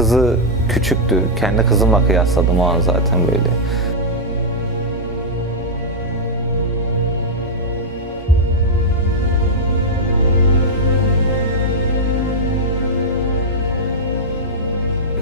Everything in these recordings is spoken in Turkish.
kızı küçüktü. Kendi kızımla kıyasladım o an zaten böyle.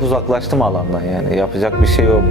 Uzaklaştım alandan yani. Yapacak bir şey yok.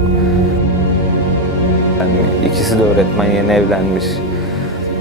Yani ikisi de öğretmen yeni evlenmiş.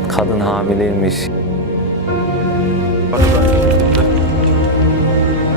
Kadın hamileymiş.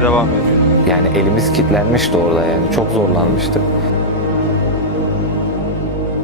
Devam ediyor. Yani elimiz kilitlenmişti orada yani. Çok zorlanmıştık.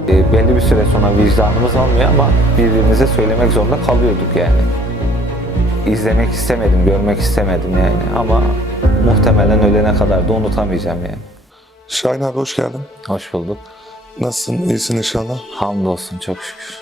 E, belli bir süre sonra vicdanımız almıyor ama birbirimize söylemek zorunda kalıyorduk yani. İzlemek istemedim, görmek istemedim yani ama muhtemelen ölene kadar da unutamayacağım yani. Şahin abi hoş geldin. Hoş bulduk. Nasılsın? İyisin inşallah. Hamdolsun çok şükür.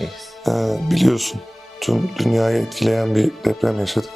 İyiyiz. Ee, biliyorsun tüm dünyayı etkileyen bir deprem yaşadık.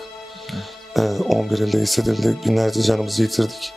Ee, 11 ilde hissedildi. Binlerce canımızı yitirdik.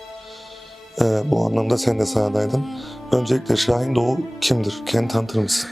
Ee, bu anlamda sen de sahadaydın. Öncelikle Şahin Doğu kimdir? Kendini tanıtır mısın?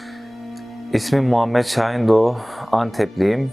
İsmim Muhammed Şahin Doğu, Antepliyim.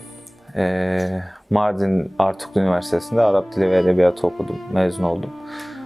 Ee, Mardin Artuklu Üniversitesi'nde Arap Dili ve Edebiyatı okudum, mezun oldum.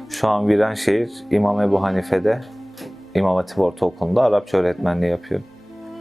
Şu an Viranşehir İmam Ebu Hanife'de İmam Hatip Ortaokulu'nda Arapça öğretmenliği yapıyorum.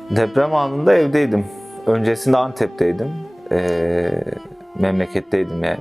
Deprem anında evdeydim. Öncesinde Antep'teydim. Ee, memleketteydim yani.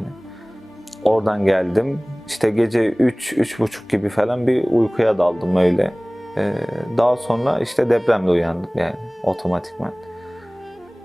Oradan geldim. İşte gece 3-3.30 gibi falan bir uykuya daldım öyle. Ee, daha sonra işte depremle uyandım yani otomatikman.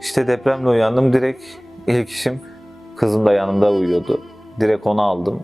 İşte depremle uyandım direkt ilk işim kızım da yanımda uyuyordu. Direkt onu aldım.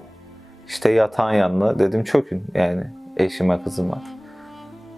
İşte yatağın yanına dedim çökün yani eşime kızıma.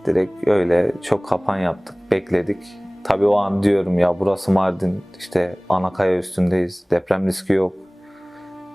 Direkt öyle çok kapan yaptık, bekledik. Tabii o an diyorum ya burası Mardin, işte Anakaya üstündeyiz, deprem riski yok.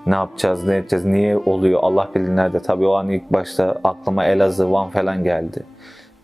Ne yapacağız, ne edeceğiz, niye oluyor Allah bilir nerede. Tabii o an ilk başta aklıma Elazığ, Van falan geldi.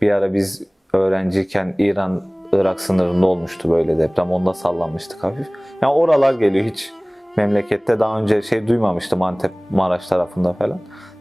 Bir ara biz öğrenciyken İran, Irak sınırında olmuştu böyle deprem. Onda sallanmıştık hafif. Yani oralar geliyor hiç memlekette daha önce şey duymamıştım Antep, Maraş tarafında falan.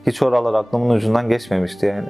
Hiç oralar aklımın ucundan geçmemişti yani.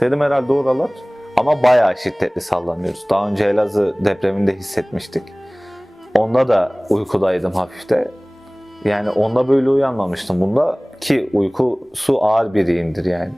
Dedim herhalde oralar. Ama bayağı şiddetli sallanıyoruz. Daha önce Elazığ depreminde hissetmiştik. Onda da uykudaydım hafifte. Yani onda böyle uyanmamıştım. Bunda ki uykusu ağır biriyimdir yani.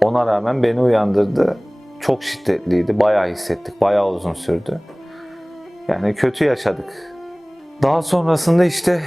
Ona rağmen beni uyandırdı. Çok şiddetliydi. Bayağı hissettik. Bayağı uzun sürdü. Yani kötü yaşadık. Daha sonrasında işte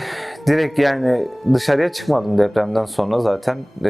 direkt yani dışarıya çıkmadım depremden sonra zaten. Ee,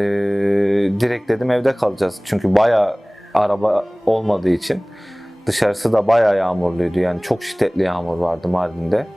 direkt dedim evde kalacağız. Çünkü bayağı araba olmadığı için. Dışarısı da bayağı yağmurluydu. Yani çok şiddetli yağmur vardı Mardin'de.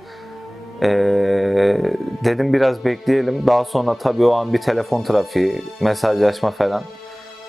Ee, dedim biraz bekleyelim. Daha sonra tabii o an bir telefon trafiği, mesajlaşma falan.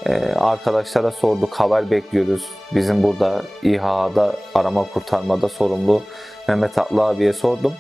Ee, arkadaşlara sorduk, haber bekliyoruz. Bizim burada İHA'da arama kurtarmada sorumlu Mehmet Atlı abiye sordum.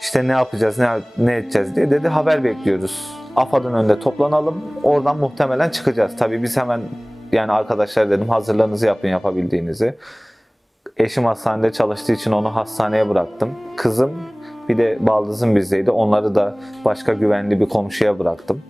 İşte ne yapacağız, ne, ne edeceğiz diye dedi haber bekliyoruz. AFAD'ın önünde toplanalım, oradan muhtemelen çıkacağız. Tabii biz hemen yani arkadaşlar dedim hazırlığınızı yapın yapabildiğinizi. Eşim hastanede çalıştığı için onu hastaneye bıraktım. Kızım bir de baldızım bizdeydi. Onları da başka güvenli bir komşuya bıraktım.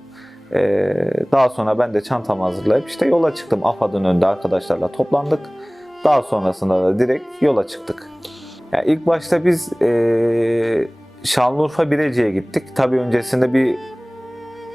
Ee, daha sonra ben de çantamı hazırlayıp işte yola çıktım. AFAD'ın önünde arkadaşlarla toplandık. Daha sonrasında da direkt yola çıktık. Yani ilk başta biz ee, Şanlıurfa Birecik'e gittik. Tabii öncesinde bir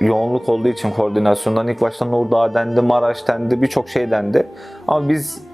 yoğunluk olduğu için koordinasyondan ilk başta Nurdağ dendi, Maraş dendi, birçok şey dendi. Ama biz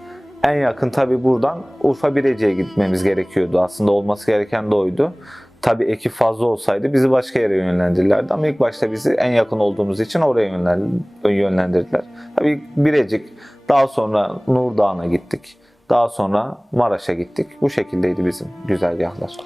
en yakın tabii buradan Urfa Birecik'e gitmemiz gerekiyordu. Aslında olması gereken de oydu. Tabii ekip fazla olsaydı bizi başka yere yönlendirirlerdi ama ilk başta bizi en yakın olduğumuz için oraya yönlen- yönlendirdiler. Tabii Birecik, daha sonra Nurdağ'a gittik. Daha sonra Maraş'a gittik. Bu şekildeydi bizim güzergahlar.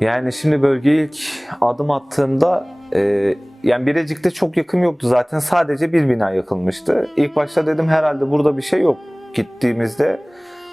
Yani şimdi bölgeye ilk adım attığımda e, yani Birecik'te çok yakın yoktu zaten sadece bir bina yakılmıştı. İlk başta dedim herhalde burada bir şey yok gittiğimizde.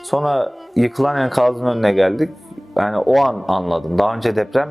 Sonra yıkılan enkazın önüne geldik. Yani o an anladım. Daha önce deprem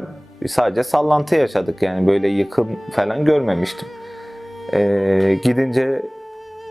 sadece sallantı yaşadık yani böyle yıkım falan görmemiştim. E, gidince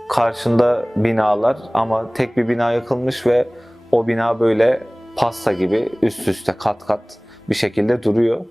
karşında binalar ama tek bir bina yakılmış ve o bina böyle pasta gibi üst üste kat kat bir şekilde duruyor.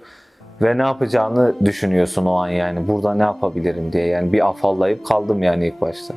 Ve ne yapacağını düşünüyorsun o an yani. Burada ne yapabilirim diye. Yani bir afallayıp kaldım yani ilk başta.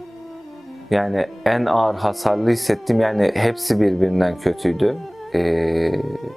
Yani en ağır hasarlı hissettim yani hepsi birbirinden kötüydü. Ee,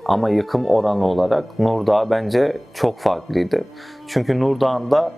ama yıkım oranı olarak Nurdağ bence çok farklıydı. Çünkü Nurdağ'ında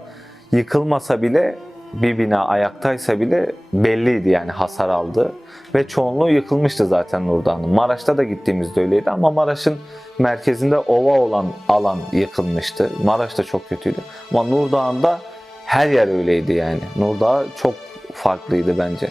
yıkılmasa bile bir bina ayaktaysa bile belliydi yani hasar aldı. Ve çoğunluğu yıkılmıştı zaten Nurdağ'ın. Maraş'ta da gittiğimizde öyleydi ama Maraş'ın merkezinde ova olan alan yıkılmıştı. Maraş da çok kötüydü. Ama Nurdağ'ında her yer öyleydi yani. Nurdağ çok farklıydı bence.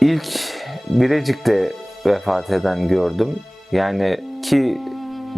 İlk Birecik'te vefat eden gördüm. Yani ki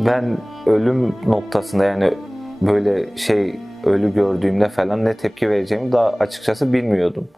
ben ölüm noktasında yani böyle şey ölü gördüğümde falan ne tepki vereceğimi daha açıkçası bilmiyordum.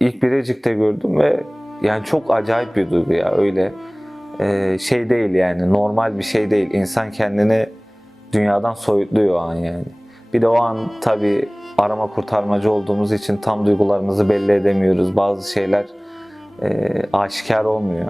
İlk Birecik'te gördüm ve yani çok acayip bir duygu ya öyle e, şey değil yani normal bir şey değil. İnsan kendini dünyadan soyutluyor o an yani. Bir de o an tabii arama kurtarmacı olduğumuz için tam duygularımızı belli edemiyoruz. Bazı şeyler e, aşikar olmuyor.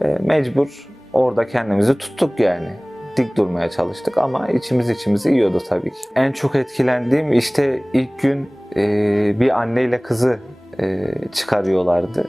E, mecbur orada kendimizi tuttuk yani. Dik durmaya çalıştık ama içimiz içimizi yiyordu tabii ki. En çok etkilendiğim işte ilk gün e, bir anneyle kızı e, çıkarıyorlardı.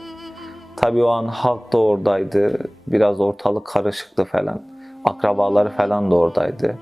Tabii o an halk da oradaydı. Biraz ortalık karışıktı falan. Akrabaları falan da oradaydı.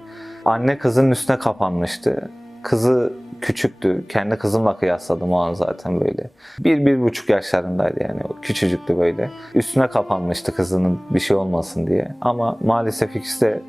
Anne kızın üstüne kapanmıştı. Kızı küçüktü. Kendi kızımla kıyasladım o an zaten böyle. Bir, bir buçuk yaşlarındaydı yani. Küçücüktü böyle. Üstüne kapanmıştı kızının bir şey olmasın diye. Ama maalesef ikisi de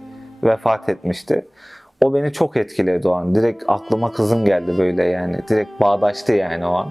vefat etmişti. O beni çok etkiledi o an. Direkt aklıma kızım geldi böyle yani. Direkt bağdaştı yani o an.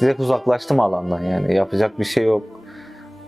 Direkt uzaklaştım alandan yani. Yapacak bir şey yok.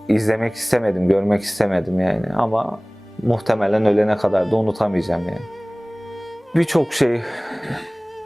İzlemek istemedim, görmek istemedim yani. Ama muhtemelen ölene kadar da unutamayacağım yani. Birçok şey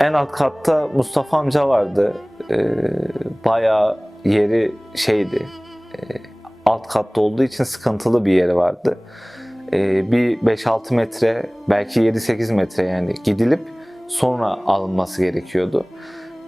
en alt katta Mustafa amca vardı. Ee, bayağı yeri şeydi. Ee, alt katta olduğu için sıkıntılı bir yeri vardı. Ee, bir 5-6 metre belki 7-8 metre yani gidilip sonra alınması gerekiyordu.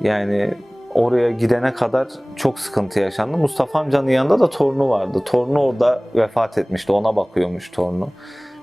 Yani oraya gidene kadar çok sıkıntı yaşandı. Mustafa amcanın yanında da torunu vardı. Torunu orada vefat etmişti. Ona bakıyormuş torunu.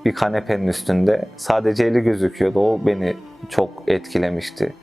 Bir kanepenin üstünde. Sadece eli gözüküyordu. O beni çok etkilemişti.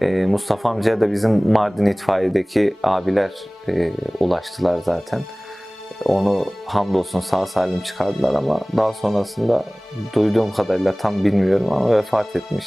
Ee, Mustafa amcaya da bizim Mardin itfaiyedeki abiler e, ulaştılar zaten. Onu hamdolsun sağ salim çıkardılar ama daha sonrasında duyduğum kadarıyla tam bilmiyorum ama vefat etmiş.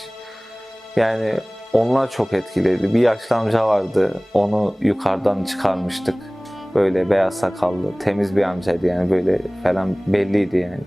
Yani onlar çok etkiledi. Bir yaşlı amca vardı. Onu yukarıdan çıkarmıştık. Böyle beyaz sakallı, temiz bir amcaydı yani böyle falan belliydi yani.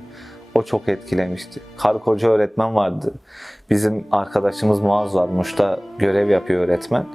O çok etkilemişti. Karı koca öğretmen vardı. Bizim arkadaşımız Muaz var. Muş'ta görev yapıyor öğretmen.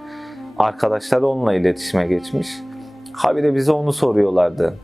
Arkadaşlar onunla iletişime geçmiş. Habire bize onu soruyorlardı.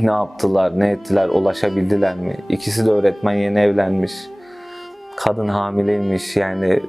Ne yaptılar, ne ettiler, ulaşabildiler mi? İkisi de öğretmen yeni evlenmiş. Kadın hamileymiş yani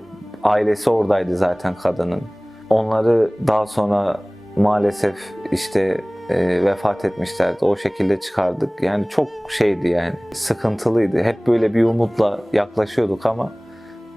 ailesi oradaydı zaten kadının. Onları daha sonra maalesef işte e, vefat etmişlerdi. O şekilde çıkardık. Yani çok şeydi yani. Sıkıntılıydı. Hep böyle bir umutla yaklaşıyorduk ama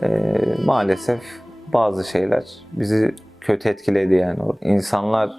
e, maalesef bazı şeyler bizi kötü etkiledi yani. İnsanlar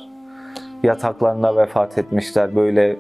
yataklarında vefat etmişler. Böyle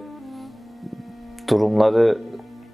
durumları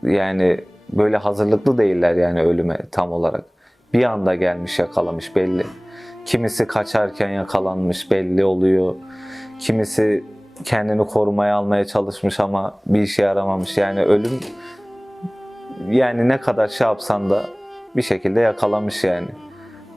yani böyle hazırlıklı değiller yani ölüme tam olarak. Bir anda gelmiş yakalamış belli. Kimisi kaçarken yakalanmış belli oluyor. Kimisi kendini korumaya almaya çalışmış ama bir işe yaramamış. Yani ölüm yani ne kadar şey yapsan da bir şekilde yakalamış yani.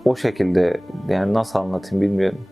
O şekilde yani nasıl anlatayım bilmiyorum.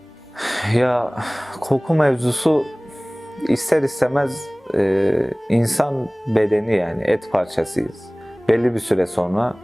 Ya koku mevzusu ister istemez e, insan bedeni yani et parçasıyız. Belli bir süre sonra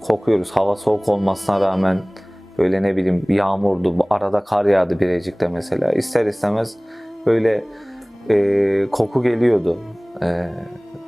kokuyoruz. Hava soğuk olmasına rağmen böyle ne bileyim yağmurdu, arada kar yağdı Birecik'te mesela. İster istemez böyle e, koku geliyordu. E,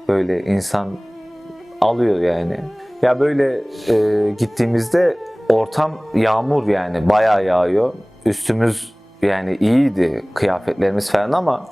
böyle insan alıyor yani. Ya böyle e, gittiğimizde ortam yağmur yani bayağı yağıyor. Üstümüz yani iyiydi kıyafetlerimiz falan ama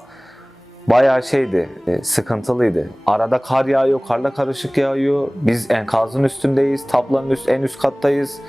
bayağı şeydi, e, sıkıntılıydı. Arada kar yağıyor, karla karışık yağıyor. Biz enkazın üstündeyiz, tablanın üst, en üst kattayız.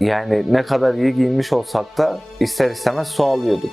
Yani ne kadar iyi giyinmiş olsak da ister istemez su alıyorduk.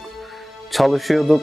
Çalışıyorduk,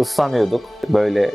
ıslanıyorduk. Böyle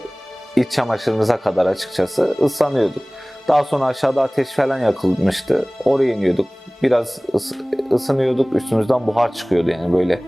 iç çamaşırımıza kadar açıkçası ıslanıyorduk. Daha sonra aşağıda ateş falan yakılmıştı. Oraya iniyorduk. Biraz ıs- ısınıyorduk. Üstümüzden buhar çıkıyordu yani böyle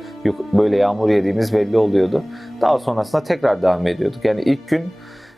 böyle yağmur yediğimiz belli oluyordu. Daha sonrasında tekrar devam ediyorduk. Yani ilk gün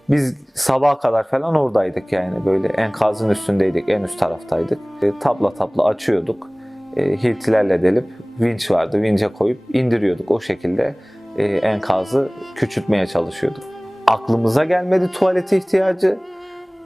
biz sabaha kadar falan oradaydık yani böyle enkazın üstündeydik, en üst taraftaydık. E, tabla tabla açıyorduk. E, hiltilerle delip vinç vardı, vince koyup indiriyorduk o şekilde. E, enkazı küçültmeye çalışıyorduk. Aklımıza gelmedi tuvalete ihtiyacı.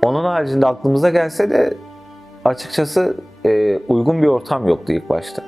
Onun haricinde aklımıza gelse de açıkçası e, uygun bir ortam yoktu ilk başta.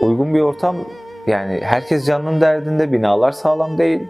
Uygun bir ortam yani herkes canının derdinde binalar sağlam değil.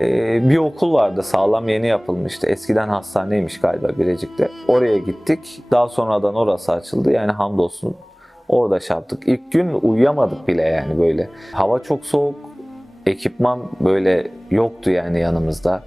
E, bir okul vardı sağlam yeni yapılmıştı. Eskiden hastaneymiş galiba Birecik'te. Oraya gittik. Daha sonradan orası açıldı. Yani hamdolsun orada şey. İlk gün uyuyamadık bile yani böyle. Hava çok soğuk. Ekipman böyle yoktu yani yanımızda.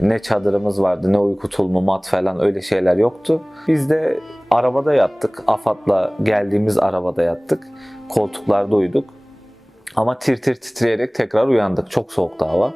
Ne çadırımız vardı, ne uyku tulumu, mat falan öyle şeyler yoktu. Biz de arabada yattık. AFAD'la geldiğimiz arabada yattık. Koltuklarda uyuduk. Ama tir tir titreyerek tekrar uyandık. Çok soğuktu hava.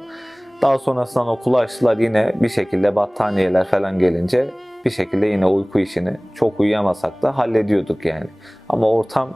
Daha sonrasından okulu açtılar yine bir şekilde battaniyeler falan gelince bir şekilde yine uyku işini çok uyuyamasak da hallediyorduk yani. Ama ortam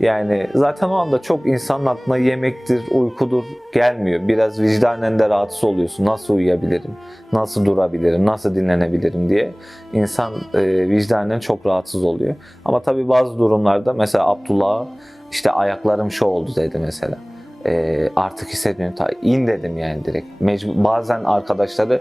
yani zaten o anda çok insanın aklına yemektir, uykudur gelmiyor. Biraz vicdanen de rahatsız oluyorsun. Nasıl uyuyabilirim? Nasıl durabilirim? Nasıl dinlenebilirim diye. İnsan e, vicdanen çok rahatsız oluyor. Ama tabii bazı durumlarda mesela Abdullah'a işte ayaklarım şu oldu dedi mesela. E, artık hissetmiyorum. Ta, in dedim yani direkt. Mecbur, bazen arkadaşları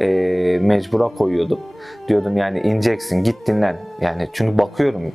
e, mecbura koyuyordum. Diyordum yani ineceksin git dinlen. Yani çünkü bakıyorum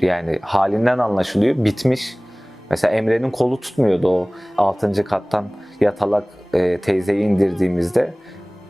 yani halinden anlaşılıyor. Bitmiş. Mesela Emre'nin kolu tutmuyordu o 6. kattan yatalak e, teyzeyi indirdiğimizde.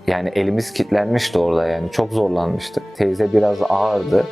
Yani elimiz kilitlenmişti orada yani çok zorlanmıştık. Teyze biraz ağırdı.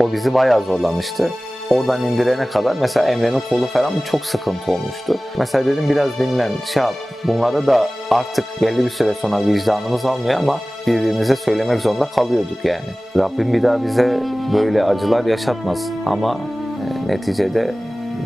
O bizi bayağı zorlamıştı. Oradan indirene kadar mesela Emre'nin kolu falan çok sıkıntı olmuştu. Mesela dedim biraz dinlen, şey yap. Bunları da artık belli bir süre sonra vicdanımız almıyor ama birbirimize söylemek zorunda kalıyorduk yani. Rabbim bir daha bize böyle acılar yaşatmasın ama e, neticede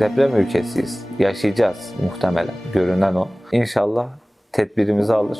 deprem ülkesiyiz. Yaşayacağız muhtemelen. Görünen o. İnşallah tedbirimizi alır.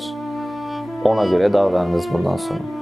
Ona göre davranırız bundan sonra.